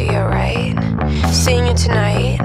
idea, right? Seeing you tonight,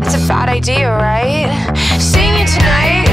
it's a bad idea, right? Seeing you tonight,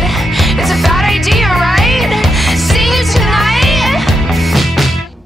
it's a bad idea, right? Seeing you tonight.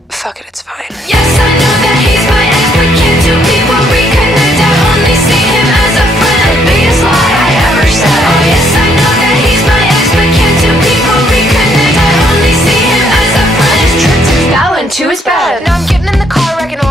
Fuck it, it's fine. Yes, I know that he's my ex, but can't two people reconnect? I only see him as a friend. The biggest lie I ever said. Oh yes, I know that he's my ex, but can't two people reconnect? I only see him as a friend. His trips and fell into his bed. Now I'm getting in the car, wrecking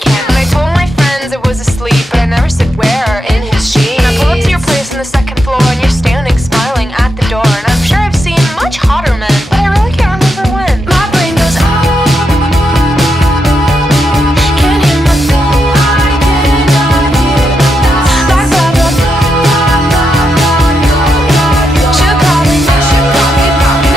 can't.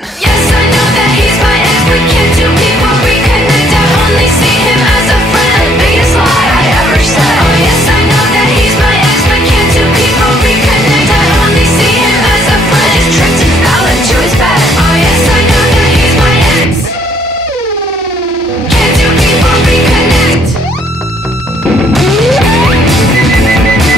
fine.